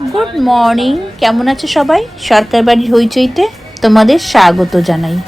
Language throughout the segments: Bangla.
গুড মর্নিং কেমন আছে সবাই? সরকার বাড়ির হইচইতে তোমাদের স্বাগত জানাই।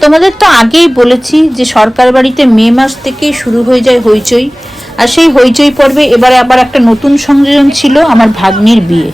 তোমাদের তো আগেই বলেছি যে সরকার বাড়িতে মে মাস থেকেই শুরু হয়ে যায় হইচই। আর সেই হইচই পর্বে এবারে আবার একটা নতুন সংযোজন ছিল আমার ভাগ্নির বিয়ে।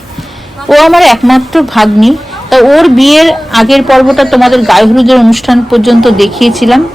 ও আমার একমাত্র ভাগ্নি। তা ওর বিয়ের আগের পর্বটা তোমাদের গায়ে হলুদের অনুষ্ঠান পর্যন্ত দেখিয়েছিলাম।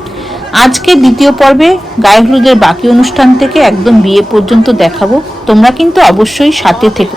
আজকে দ্বিতীয় পর্বে গায়ে হলুদের বাকি অনুষ্ঠান থেকে একদম বিয়ে পর্যন্ত দেখাবো। তোমরা কিন্তু অবশ্যই সাথে থেকো।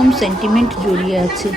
অন্যরকম সেন্টিমেন্ট জড়িয়ে আছে।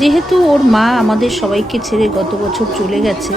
যেহেতু ওর মা আমাদের সবাইকে ছেড়ে গত বছর চলে গেছে,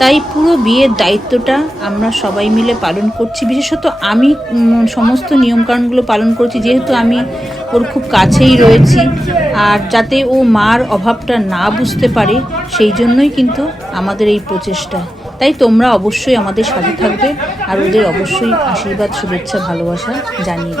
তাই পুরো বিয়ের দায়িত্বটা আমরা সবাই মিলে পালন করছি। বিশেষত আমি সমস্ত নিয়মকানুনগুলো পালন করছি। যেহেতু আমি ওর খুব কাছেই রয়েছি, আর যাতে ও মার অভাবটা না বুঝতে পারে, সেই জন্যই কিন্তু আমাদের এই প্রচেষ্টা। তাই তোমরা অবশ্যই আমাদের সাথে থাকবে, আর ওদের অবশ্যই আশীর্বাদ, শুভেচ্ছা, ভালোবাসা জানিয়ে।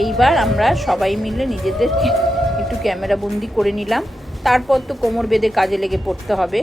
এইবার আমরা সবাই মিলে নিজেদেরকে একটু ক্যামেরা বন্দি করে নিলাম। তারপর তো কোমর বেঁধে কাজে লেগে পড়তে হবে।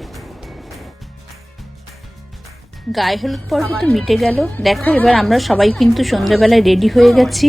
গায়ে হলুদ পর্ব তো মিটে গেল। দেখো, এবার আমরা সবাই কিন্তু সন্ধ্যাবেলায় রেডি হয়ে গেছি।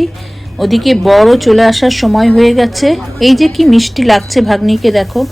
ওদিকে বড় চলে আসার সময় হয়ে গেছে। এই যে কি মিষ্টি লাগছে ভাগ্নিকে, দেখো।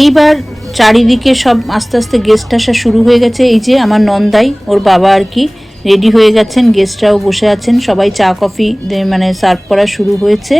এইবার চারিদিকে সব আস্তে আস্তে গেস্ট আসা শুরু হয়ে গেছে। এই যে আমার নন্দাই, ওর বাবা আর কি। রেডি হয়ে গেছেন গেস্টরাও বসে আছেন সবাই চা কফি মানে সার্ভ করা শুরু হয়েছে।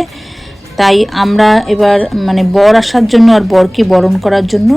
তাই আমরা এবার মানে বর আসার জন্য আর বরকে বরণ করার জন্য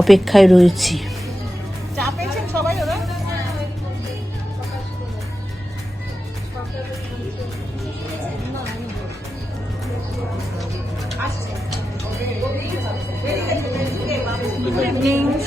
অপেক্ষায় রয়েছি।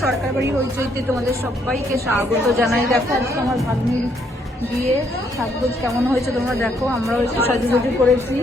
সরকার বাড়ি হইচইতে তোমাদের সবাইকে স্বাগত জানাই। দেখো আজকে আমার ভাগ্নির বিয়ে সাজগোজ কেমন হয়েছে তোমরা দেখো, আমরাও একটু সাজুগুজু করেছি।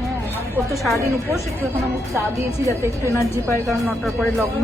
হ্যাঁ ও তো সারাদিন উপোস, একটু এখন আমি চা দিয়েছি যাতে একটু এনার্জি পাই কারণ নটার পরে লগ্ন।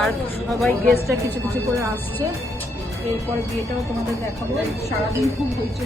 আর সবাই গেস্টরা কিছু কিছু করে আসছে। এরপরে বিয়েটাও তোমাদের দেখাবো। সারাদিন খুব হয়েছে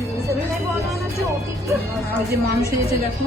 ওই যে মানুষ হয়েছে দেখো।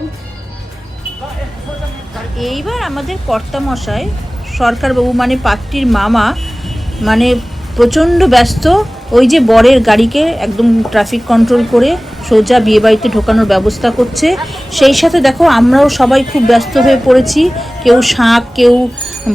এইবার আমাদের কর্তামশাই, সরকারবাবু মানে পাত্রীর মামা মানে প্রচণ্ড ব্যস্ত। ওই যে বরের গাড়িকে একদম ট্রাফিক কন্ট্রোল করে সোজা বিয়েবাড়িতে ঢোকানোর ব্যবস্থা করছে। সেই সাথে দেখো আমরাও সবাই খুব ব্যস্ত হয়ে পড়েছি। কেউ শাঁখ, কেউ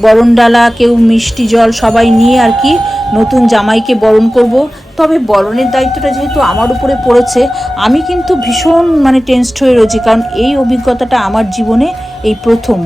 বরণডালা কেউ মিষ্টি জল সবাই নিয়ে আর কি নতুন জামাইকে বরণ করব। তবে বরণের দায়িত্বটা যেহেতু আমার উপরে পড়েছে, আমি কিন্তু ভীষণ মানে টেনসড হয়ে রয়েছি কারণ এই অভিজ্ঞতাটা আমার জীবনে এই প্রথম।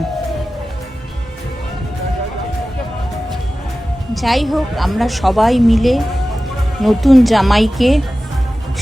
যাই হোক, আমরা সবাই মিলে নতুন জামাইকে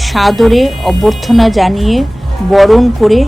সাদরে অভ্যর্থনা জানিয়ে বরণ করে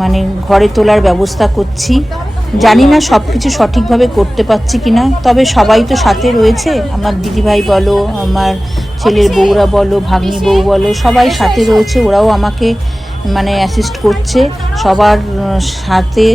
মানে ঘরে তোলার ব্যবস্থা করছি। জানি না সব কিছু সঠিকভাবে করতে পারছি কি না তবে সবাই তো সাথে রয়েছে। আমার দিদিভাই বলো, আমার ছেলের বউরা বলো, ভাগ্নি বউ বলো, সবাই সাথে রয়েছে, ওরাও আমাকে মানে অ্যাসিস্ট করছে। সবার সাথে,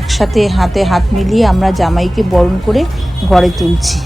একসাথে হাতে হাত মিলিয়ে আমরা জামাইকে বরণ করে ঘরে তুলছি।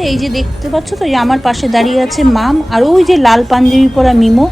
আচ্ছা এই যে দেখতে পাচ্ছ তো আমার পাশে দাঁড়িয়ে আছে মাম আর ওই যে লাল পাঞ্জাবি পরা মিমো।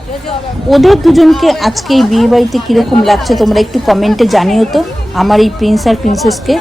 ওদের দুজনকে আজকে এই বিয়ে বাড়িতে কীরকম লাগছে তোমরা একটু কমেন্টে জানিও তো। আমার এই প্রিন্স আর প্রিন্সেসকে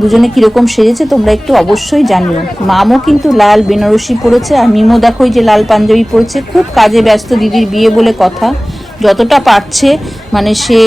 দুজনে কীরকম সেজেছে তোমরা একটু অবশ্যই জানিও। মামও কিন্তু লাল বেনারসি পরেছে আর মিমো দেখো যে লাল পাঞ্জাবি পরেছে। খুব কাজে ব্যস্ত দিদির বিয়ে বলে কথা। যতটা পারছে মানে সে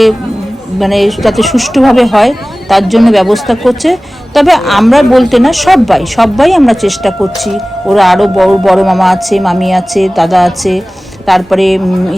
মানে যাতে সুষ্ঠুভাবে হয়, তার জন্য ব্যবস্থা করছে। তবে আমরা বলতে না সবাই সবাই আমরা চেষ্টা করছি। ওরা আরও বড় বড় মামা আছে, মামি আছে, দাদা আছে। তারপরে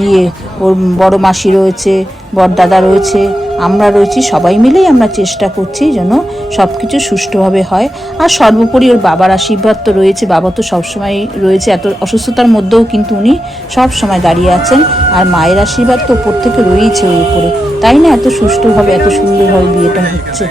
ইয়ে ওর বড় মাসি রয়েছে, বড় দাদা রয়েছে। আমরা রয়েছি, সবাই মিলেই আমরা চেষ্টা করছি যেন সব কিছু সুষ্ঠুভাবে হয়। আর সর্বোপরি ওর বাবার আশীর্বাদ তো রয়েছে, বাবা তো সবসময় রয়েছে, এত অসুস্থতার মধ্যেও কিন্তু উনি সব সময় দাঁড়িয়ে আছেন। আর মায়ের আশীর্বাদ তো ওপর থেকে রয়েছে ওর উপরে। তাই না? এত সুষ্ঠুভাবে, এত সুন্দরভাবে বিয়েটা হচ্ছে।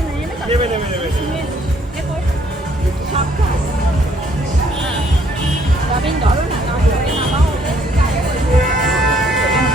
নেবে নেবে নেবে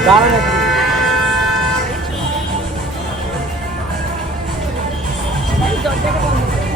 দাঁড়ান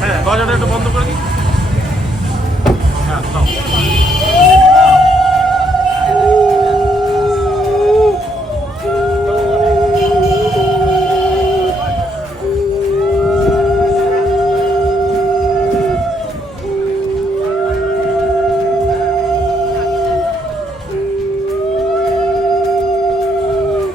হ্যাঁ দরজাটা একটু বন্ধ করে দিই। হ্যাঁ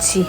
করছি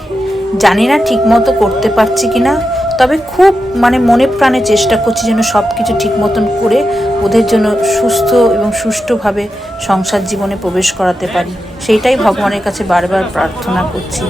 জানি না ঠিক মতো করতে পারছি কি না তবে খুব মানে মনে প্রাণে চেষ্টা করছি যেন সব কিছু ঠিক মতন করে ওদের জন্য সুস্থ এবং সুষ্ঠুভাবে সংসার জীবনে প্রবেশ করাতে পারি। সেইটাই ভগবানের কাছে বারবার প্রার্থনা করছি।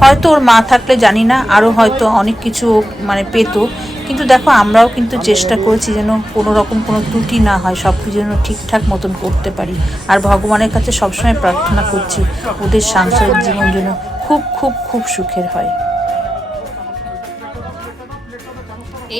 হয়তো ওর মা থাকলে জানি না আরও হয়তো অনেক কিছু মানে পেতো, কিন্তু দেখো আমরাও কিন্তু চেষ্টা করেছি যেন কোনো রকম কোনো ত্রুটি না হয় সব কিছু যেন ঠিকঠাক মতন করতে পারি। আর ভগবানের কাছে সবসময় প্রার্থনা করছি, ওদের সাংসারিক জীবন যেন খুব খুব খুব সুখের হয়।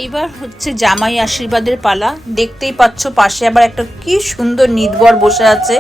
এইবার হচ্ছে জামাই আশীর্বাদের পালা। দেখতেই পাচ্ছ পাশে আবার একটা কি সুন্দর নিদবর বসে আছে।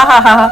আহা, হা হা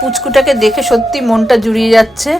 পুচকুটাকে দেখে সত্যি মনটা জুড়িয়ে যাচ্ছে।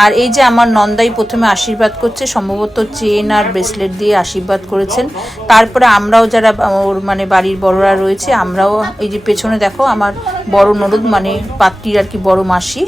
আর এই যে আমার নন্দাই প্রথমে আশীর্বাদ করছে, সম্ভবত চেন আর ব্রেসলেট দিয়ে আশীর্বাদ করেছেন। তারপরে আমরাও যারা ওর মানে বাড়ির বড়রা রয়েছে, আমরাও এই যে পেছনে দেখো আমার বড় নরদ মানে পাত্রীর আর কি বড় মাসি।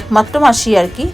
একমাত্র মাসি আর কি।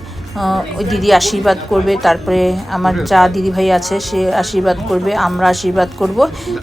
ওই দিদি আশীর্বাদ করবে, তারপরে আমার যা দিদি ভাই আছে, সে আশীর্বাদ করবে, আমরা আশীর্বাদ করব।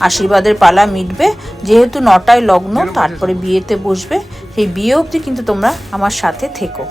আশীর্বাদের পালা মিটবে। যেহেতু নটায় লগ্ন, তারপরে বিয়েতে বসবে, সেই বিয়ে অবধি কিন্তু তোমরা আমার সাথে থেকো।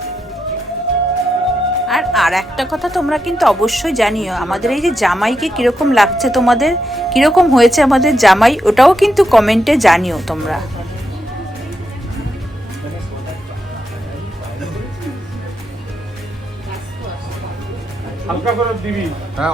আর আর একটা কথা তোমরা কিন্তু অবশ্যই জানিও, আমাদের এই যে জামাইকে কীরকম লাগছে তোমাদের, কীরকম হয়েছে আমাদের জামাই, ওটাও কিন্তু কমেন্টে জানিও তোমরা।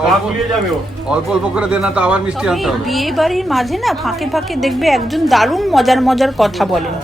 অল্প- গুলিয়ে যাবে ও। অল্প অল্প করে দে না তো আবার মিষ্টি আনতে হবে। বিয়ে বাড়ির মাঝে না ফাঁকে ফাঁকে দেখবে একজন দারুণ মজার মজার কথা বলেন।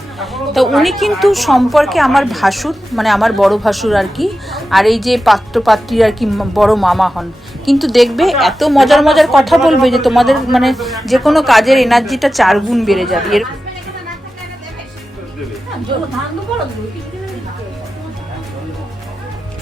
তো উনি কিন্তু সম্পর্কে আমার ভাসুর মানে আমার বড় ভাসুর আর কি আর এই যে পাত্র পাত্রী আর কি বড় মামা হন। কিন্তু দেখবে এত মজার মজার কথা বলবে যে তোমাদের মানে যে কোনো কাজের এনার্জিটা চার গুণ বেড়ে যাবে। এর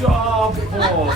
যাব।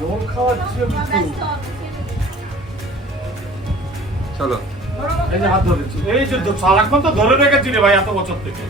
জল খাওয়াচ্ছে চলো। এই যে হাত ধরেছি এই যে সারাক্ষণ তো ধরে রেখেছি রে ভাই এত বছর থেকে।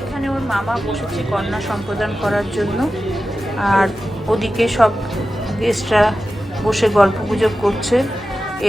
এখানে ওর মামা বসেছে কন্যা সম্প্রদান করার জন্য। আর ওদিকে সব গেস্টরা বসে গল্প গুজব করছে।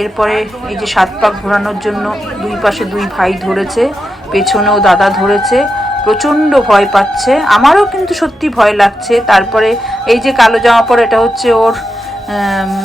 এরপরে এই যে সাত পাক ঘোরানোর জন্য দুই পাশে দুই ভাই ধরেছে পেছনেও দাদা ধরেছে। প্রচণ্ড ভয় পাচ্ছে। আমারও কিন্তু সত্যি ভয় লাগছে। তারপরে এই যে কালো জামা পরে, এটা হচ্ছে ওর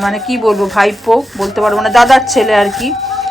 মানে কি বলব, ভাইপো, বলতে পারব না, দাদার ছেলে আর কি।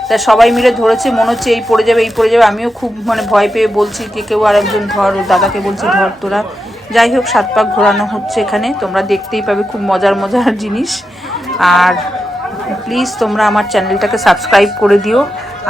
তা সবাই মিলে ধরেছে, মনে হচ্ছে এই পড়ে যাবে, এই পড়ে যাবে। আমিও খুব মানে ভয় পেয়ে বলছি, কে কেউ আর একজন ধর, ওর দাদাকে বলছি ধর তোরা। যাই হোক, সাত পাক ঘোরানো হচ্ছে এখানে। তোমরা দেখতেই পাবে খুব মজার মজার জিনিস। আর প্লিজ তোমরা আমার চ্যানেলটাকে সাবস্ক্রাইব করে দিও।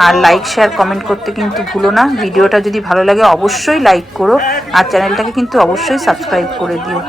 আর লাইক শেয়ার কমেন্ট করতে কিন্তু ভুলো না। ভিডিওটা যদি ভালো লাগে, অবশ্যই লাইক করো। আর চ্যানেলটাকে কিন্তু অবশ্যই সাবস্ক্রাইব করে দিও।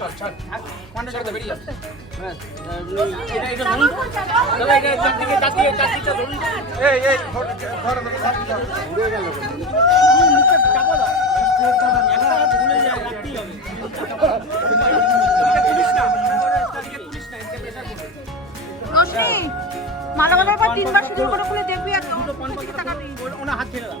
মালা পর তিনবার শুধু করে খুলে দেখবি একদম দিকে তাকাবি ওনার হাত ছেড়ে দাও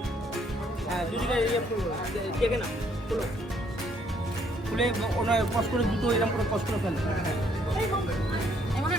হ্যাঁ দুদিকে ইয়ে দেখে না খুলো খুলে ওনার কষ্ট করে দুটো এরকম করে কষ্ট করে ফেলে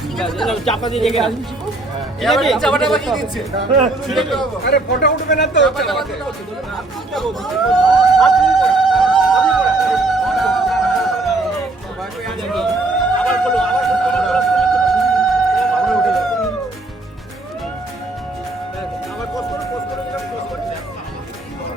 ঠিক আছে চাপা দিয়ে রেখে আসবি আরে ফটো উঠবে না তো।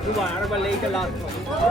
দুবার আরেকবার লেইকে লাস্ট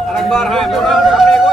আরেকবার হ্যাঁ মোটামুটি সামনে এগো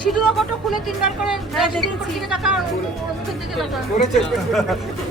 সিঁদুর কত খুলে তিনবার করে দিকে টাকা দিকে টাকা করেছে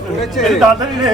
করেছে। তাড়াতাড়ি রে।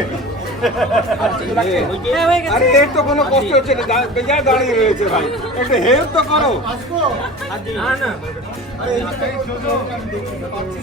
আরে এর তো কোনো কষ্ট হচ্ছে না বেজায় দাঁড়িয়ে রয়েছে ভাই। একটু হেল্প তো করো।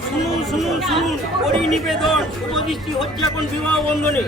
শুনুন শুনুন শুনুন। হরি নিবেদন উপদৃষ্টি হচ্ছে এখন বিবাহ বন্ধনে।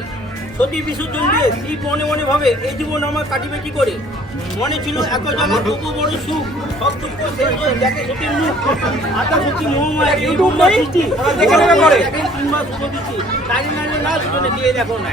সতী বিসর্জন দিয়ে শিব মনে মনে ভাবে এই জীবন আমার কাটিবে কি করে? মনে ছিল এত জানা তবু বড় সুখ সব দুঃখ শেষ হয়ে দেখে সতীর মুখ আতা মোহমায় এই সৃষ্টি। দেখে নেবে পরে। তিনবার শুভদৃষ্টি দাঁড়িয়ে দাঁড়িয়ে না দুজনে দিয়ে দেখো না।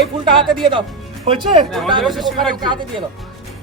এই ফুলটা হাতে দিয়ে দাও। হয়েছে? হাতে দিয়ে দাও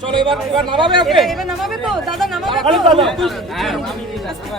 চলো এবার এবার নামাবে ওকে? এবার নামাবে তো দাদা নামাবে আরে দাদা।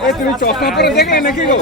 এই তুমি চশমা পরে দেখলে নাকি গো?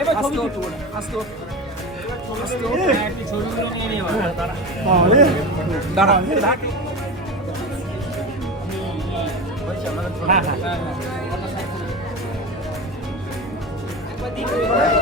এবার ছবি তুলবো আস্তে ছবিগুলো নিয়ে নিয়ে Спасибо.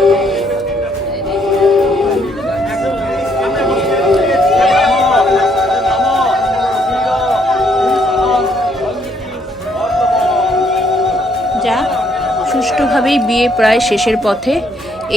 সুষ্ঠুভাবেই বিয়ে প্রায় শেষের পথে।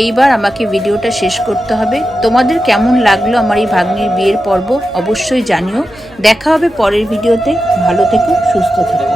এইবার আমাকে ভিডিওটা শেষ করতে হবে। তোমাদের কেমন লাগল আমার এই ভাগ্নির বিয়ের পর্ব? অবশ্যই জানিও। দেখা হবে পরের ভিডিওতে। ভালো থেকো, সুস্থ থেকো।